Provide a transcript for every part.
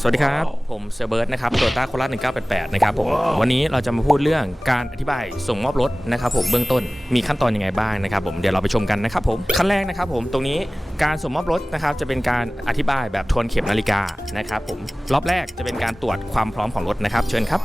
สวัสดีครับ ผมเซอร์เบิร์ตนะครับโตต้าโคราช1988 นะครับผม วันนี้เราจะมาพูดเรื่องการอธิบายส่งมอบรถนะครับผมเบื้องต้นมีขั้นตอนยังไงบ้างนะครับผมเดี๋ยวเราไปชมกันนะครับผมขั้นแรกนะครับผมตรงนี้การส่งมอบรถนะครับจะเป็นการอธิบายแบบทวนเข็มนาฬิกานะครับผมรอบแรกจะเป็นการตรวจความพร้อมของรถนะครับ เชิญครับ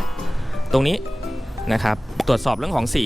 ตรงนี้นะครับตรวจสอบเรื่องของสี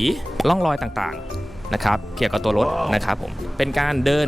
ร่องรอยต่างๆนะครับเกี่ยวกับตัวรถนะครับผมเป็นการเดิน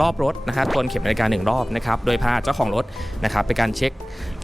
รอบรถนะครับทวนเข็มนาฬิกาหนึ่งรอบนะครับโดยพาเจ้าของรถนะครับเป็นการเช็ค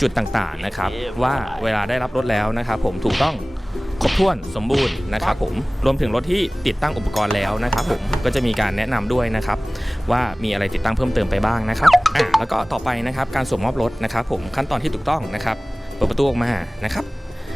จุดต่างๆนะครับว่าเวลาได้รับรถแล้วนะครับผมถูกต้องครบถ้วนสมบูรณ์นะครับผมรวมถึงรถที่ติดตั้งอุปกรณ์แล้วนะครับผมก็จะมีการแนะนำด้วยนะครับว่ามีอะไรติดตั้งเพิ่มเติมไปบ้างนะครับอะแล้วก็ต่อไปนะครับการส่งมอบรถนะครับผมขั้นตอนที่ถูกต้องนะครับเปิดประตูออกมานะครับ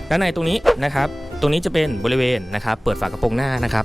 ด้านในตรงนี้นะครับตรงนี้จะเป็นบริเวณนะครับเปิดฝากระโปรงหน้านะครับ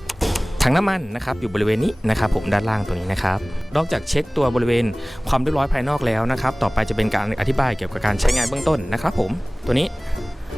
ถังน้ำมันนะครับอยู่บริเวณนี้นะครับผมด้านล่างตรงนี้นะครับนอกจากเช็คตัวบริเวณความเรียบร้อยภายนอกแล้วนะครับต่อไปจะเป็นการอธิบายเกี่ยวกับการใช้งานเบื้องต้นนะครับ ผมตัวนี้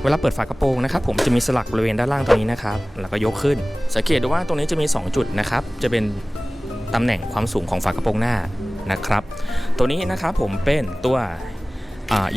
เวลาเปิดฝากระโปรงนะครับผมจะมีสลักบริเวณด้านล่างตรงนี้นะครับแล้วก็ยกขึ้น สังเกตดูว่าตรงนี้จะมี 2 จุดนะครับจะเป็นตำแหน่งความสูงของฝากระโปรงหน้านะครับ ตัวนี้นะครับผมเป็นตัว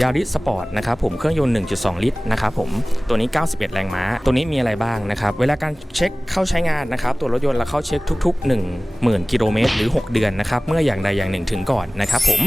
ยาริสสปอร์ตนะครับผมเครื่องยนต์ 1.2 ลิตรนะครับผมตัวนี้ 91 แรงม้า ตัวนี้มีอะไรบ้างนะครับเวลาการเช็คเข้าใช้งานนะครับตัวรถยนต์เราเข้าเช็คทุก ๆ 10,000 กิโลเมตรหรือ 6 เดือนนะครับเมื่ออย่างใดอย่างหนึ่งถึงก่อนนะครับผม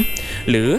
หรือ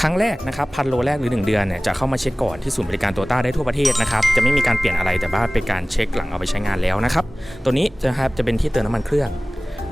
ครั้งแรกนะครับพันโลแรกหรือ 1 เดือนเนี่ยจะเข้ามาเช็คก่อนที่ศูนย์บริการโตต้าได้ทั่วประเทศนะครับจะไม่มีการเปลี่ยนอะไรแต่ว่าเป็นการเช็คหลังเอาไปใช้งานแล้วนะครับตัวนี้จะครับจะเป็นที่เติมน้ำมันเครื่อง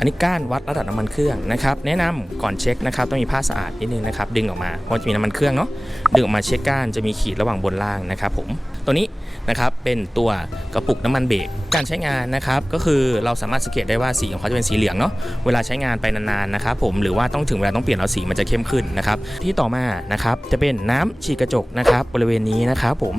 นนี้ก้านวัดระดับน้ำมันเครื่องนะครับแนะนำก่อนเช็คนะครับต้องมีผ้าสะอาดนิดนึงนะครับดึงออกมาเพราะจะมีน้ำมันเครื่องเนาะดึงออกมาเช็คก้านจะมีขีดระหว่างบนล่างนะครับผมตัวนี้นะครับเป็นตัวกระปุกน้ำมันเบรกการใช้งานนะครับก็คือเราสามารถสังเกตได้ว่าสีของเขาจะเป็นสีเหลืองเนาะเวลาใช้งานไปนานๆนะครับผมหรือว่าต้องถึงเวลาต้องเปลี่ยนเอาสีมันจะเข้มขึ้นนะครับที่ต่อมานะครับจะเป็นน้ำฉีดกระจกนะครับบริเวณนี้นะครับผม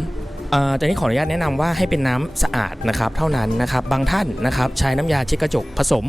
เอ่อแต่นี้ขออนุญาตแนะนำว่าให้เป็นน้ำสะอาดนะครับเท่านั้นนะครับบางท่านนะครับใช้น้ำยาเช็ดกระจกผสม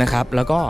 นะครับแล้วก็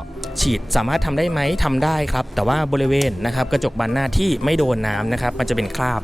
ฉีดสามารถทำได้ไหมทำได้ครับ แต่ว่าบริเวณนะครับกระจกบานหน้าที่ไม่โดนน้ำนะครับมันจะเป็นคราบ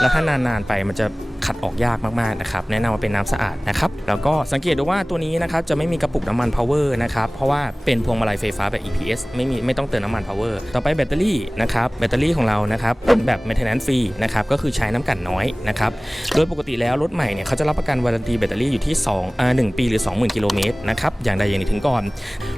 แล้วถ้านานๆไปมันจะขัดออกยากมากๆนะครับแนะนำว่าเป็นน้ำสะอาดนะครับ แล้วก็สังเกตดูว่าตัวนี้นะครับจะไม่มีกระปุกน้ำมัน power นะครับเพราะว่าเป็นพวงมาลัยไฟฟ้าแบบ EPS ไม่มีไม่ต้องเติมน้ำมัน power ต่อไปแบตเตอรี่นะครับแบตเตอรี่ของเรานะครับเป็นแบบ maintenance free นะครับก็คือใช้น้ำกันน้อยนะครับโดยปกติแล้วรถใหม่เนี่ยเขาจะรับประกันวารันตีแบตเตอรี่อยู่ที่2อ่า1ปีหรือ 20,000กิโลเมตรนะครับอย่างใดอย่างหนึ่งถึงก่อน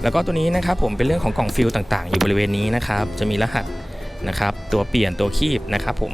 แล้วก็ตัวนี้นะครับผมเป็นเรื่องของกล่องฟิลต่างๆ อยู่บริเวณนี้นะครับจะมีรหัส นะครับตัวเปลี่ยนตัวคีบนะครับผม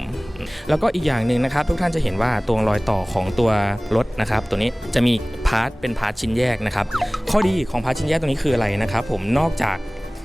แล้วก็อีกอย่างหนึ่งนะครับทุกท่านจะเห็นว่าตัวรอยต่อของตัวรถนะครับตัวนี้จะมีพาร์ทเป็นพาร์ทชิ้นแยกนะครับข้อดีของพาร์ทชิ้นแยกตรงนี้คืออะไรนะครับผมนอกจาก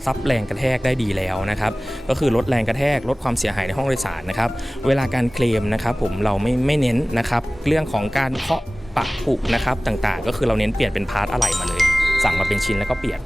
ซับแรงกระแทกได้ดีแล้วนะครับ ก็คือลดแรงกระแทกลดความเสียหายในห้องโดยสารนะครับ เวลาการเคลมนะครับ ผมเราไม่ไม่เน้นนะครับ เรื่องของการเคาะปะผุนะครับต่างๆ ก็คือเราเน้นเปลี่ยนเป็นพาร์ทอะไหล่มาเลย สั่งมาเป็นชิ้นแล้วก็เปลี่ยน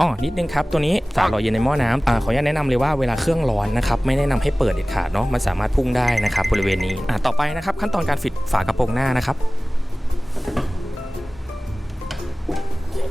อ๋อนิดนึงครับ ตัวนี้สารหล่อเย็นในหม้อน้ำอาขออนุญาตแนะนำเลยว่าเวลาเครื่องร้อนนะครับไม่แนะนำให้เปิดเด็ดขาดเนาะมันสามารถพุ่งได้นะครับบริเวณนี้อ่าต่อไปนะครับขั้นตอนการฟิตฝากระโปรงหน้านะครับ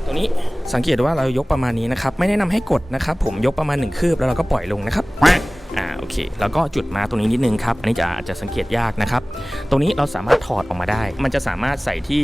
ตัวนี้สังเกตว่าเรายกประมาณนี้นะครับไม่แนะนำให้กดนะครับผมยกประมาณ1คืบแล้วเราก็ปล่อยลงนะครับอ่าโอ เค แล้วก็จุดมาตรงนี้นิดนึงครับ อันนี้จะอาจจะสังเกตยากนะครับ ตรงนี้เราสามารถถอดออกมาได้ มันจะสามารถใส่ที่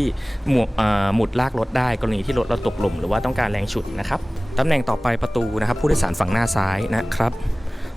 หมวกเอ่อหมุดลากรถได้กรณีที่รถเราตกหลุมหรือว่าต้องการแรงฉุดนะครับตำแหน่งต่อไปประตูนะครับผู้โดยสารฝั่งหน้าซ้ายนะครับ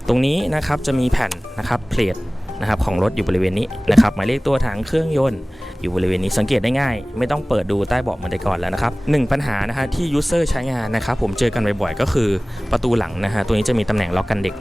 ตรงนี้นะครับจะมีแผ่นนะครับเพลทนะครับของรถอยู่บริเวณนี้นะครับหมายเลขตัวถังเครื่องยนต์อยู่บริเวณนี้สังเกตได้ง่าย ไม่ต้องเปิดดูใต้เบาะเหมันแต่ก่อนแล้วนะครับหนึ่งปัญหานะฮะที่ยูเซอร์ใช้งานนะครับผมเจอกันบ่อยๆ ก็คือประตูหลังนะฮะตัวนี้จะมีตำแหน่งล็อกกันเด็ก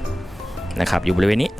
นะครับอยู่บริเวณนี้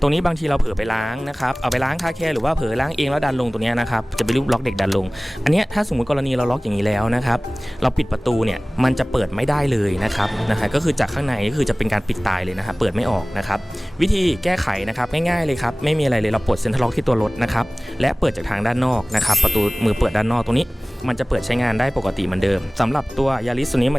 ตรงนี้บางทีเราเผลอไปล้างนะครับเอาไปล้างคาแคร์หรือว่าเผลอล้างเองแล้วดันลงตรงนี้นะครับจะเป็นรูปล็อกเด็กดันลง อันนี้ถ้าสมมติกรณีเราล็อกอย่างนี้แล้วนะครับเราปิดประตูเนี่ยมันจะเปิดไม่ได้เลยนะครับนะฮะก็คือจากข้างในก็คือจะเป็นการปิดตายเลยนะครับเปิดไม่ออกนะครับวิธีแก้ไขนะครับง่ายๆเลยครับไม่มีอะไรเลยเราปลดเซ็นทรัลล็อกที่ตัวรถนะครับและเปิดจากทางด้านนอกนะครับประตูมือเปิดด้านนอกตรงนี้ มันจะเปิดใช้งานได้ปกติเหมือนเดิมสำหรับตัวยาริสตัวนี้มั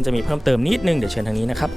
นจะมีเพิ่มเติมนิดนึงเดี๋ยวเชิญทางนี้นะครับ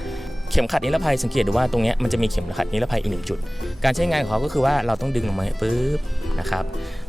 เข็มขัดนิรภัยสังเกตดูว่าตรงนี้มันจะมีเข็มขัดนิรภัยอีกหนึ่งจุด การใช้งานของเขาก็คือว่าเราต้องดึงออกมาปุ๊บนะครับ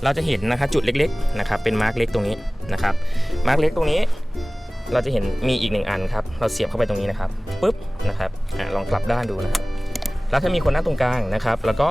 เราจะเห็นนะครับจุดเล็กๆนะครับเป็นมาร์กเล็กตรงนี้นะครับมาร์กเล็กตรงนี้ เราจะเห็นมีอีกหนึ่งอันครับเราเสียบเข้าไปตรงนี้นะครับปุ๊บนะครับอลองกลับด้านดูนะครับแล้วถ้ามีคนนั่งตรงกลางนะครับ แล้วก็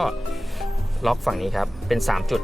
ล็อกฝั่งนี้ครับเป็น 3 จุด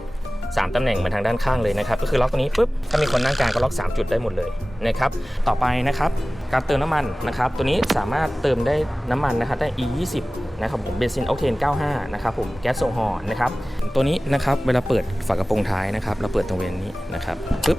3ตำแหน่งมาทางด้านข้างเลยนะครับก็คือล็อกตรงนี้ปุ๊บถ้ามีคนนั่งกลางก็ล็อก 3 จุดได้หมดเลยนะครับต่อไปนะครับการเติมน้ำมันนะครับตัวนี้สามารถเติมได้น้ำมันนะครับได้ E 20นะครับผมเบนซินออกเทน 95 นะครับผมแก๊สโซฮอล์นะครับตัวนี้นะครับเวลาเปิดฝากระโปรงท้ายนะครับเราเปิดตรงเวนนี้นะครับปึ๊บ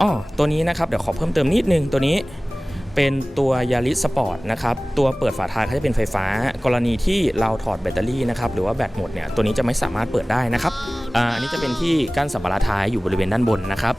อ๋อตัวนี้นะครับเดี๋ยวขอเพิ่มเติมนิดนึงตัวนี้เป็นตัวยาริสสปอร์ตนะครับตัวเปิดฝาท้ายเขาจะเป็นไฟฟ้า กรณีที่เราถอดแบตเตอรี่นะครับหรือว่าแบตหมดเนี่ยตัวนี้จะไม่สามารถเปิดได้นะครับ อันนี้จะเป็นที่กั้นสัมภาระท้ายอยู่บริเวณด้านบนนะครับ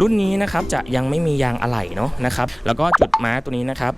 รุ่นนี้นะครับจะยังไม่มียางอะไหล่เนาะนะครับ แล้วก็จุดม้าตัวนี้นะครับ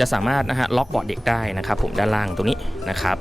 จะสามารถนะฮะล็อกเบาะเด็กได้นะครับ ผมด้านล่างตรงนี้นะครับ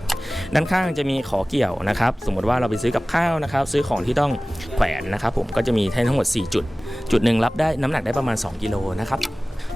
ด้านข้างจะมีขอเกี่ยวนะครับ สมมติว่าเราไปซื้อกับข้าวนะครับ ซื้อของที่ต้องแขวนนะครับ ผมก็จะมีให้ทั้งหมด 4 จุด จุดหนึ่งรับได้น้ำหนักได้ประมาณ 2 กิโลนะครับ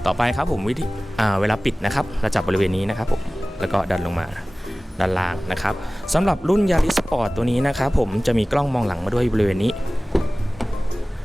ต่อไปครับผมวิธีเวลาปิดนะครับเราจับบริเวณนี้นะครับผมแล้วก็ดันลงมา ด้านล่างนะครับสำหรับรุ่นยาริสปอร์ตตัวนี้นะครับผมจะมีกล้องมองหลังมาด้วยบริเวณนี้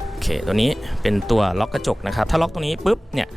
โอเคตัวนี้เป็นตัวล็อกกระจกนะครับ ถ้าล็อกตรงนี้ปุ๊บเนี่ย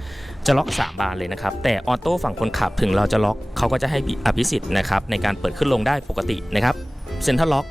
จะล็อก 3 บานเลยนะครับ แต่ออโต้ฝั่งคนขับถึงเราจะล็อกเขาก็จะให้อภิสิทธิ์นะครับในการเปิดขึ้นลงได้ปกตินะครับเซ็นทรัลล็อก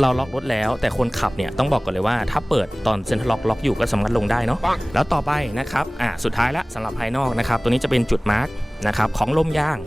เราล็อกรถแล้ว แต่คนขับเนี่ยต้องบอกก่อนเลยว่าถ้าเปิดตอนเซ็นทรัลล็อกล็อกอยู่ก็สามารถลงได้เนาะแล้วต่อไปนะครับอ่าสุดท้ายละสำหรับภายนอกนะครับ ตัวนี้จะเป็นจุดมาร์กนะครับของลมยาง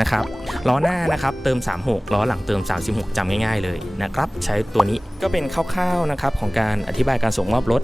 นะครับล้อหน้านะครับเติม 36 ล้อหลังเติม 36จำง่ายๆเลยนะครับใช้ตัวนี้ก็เป็นคร่าวๆนะครับของการอธิบายการส่งมอบรถ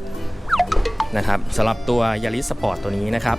นะครับสำหรับตัวยาริสสปอร์ตตัวนี้นะครับ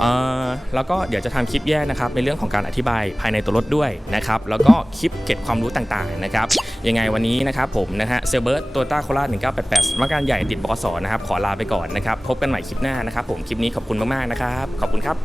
เอ่อแล้วก็เดี๋ยวจะทำคลิปแยกนะครับในเรื่องของการอธิบายภายในตัวรถด้วยนะครับแล้วก็คลิปเก็บความรู้ต่างๆนะครับยังไงวันนี้นะครับผมนะฮะเซลเบิร์ตตัวต้าโคราช1988สำนักงานใหญ่ติดบกสนะครับขอลาไปก่อนนะครับพบกันใหม่คลิปหน้านะครับผมคลิปนี้ขอบคุณมากๆนะครับขอบคุณครับ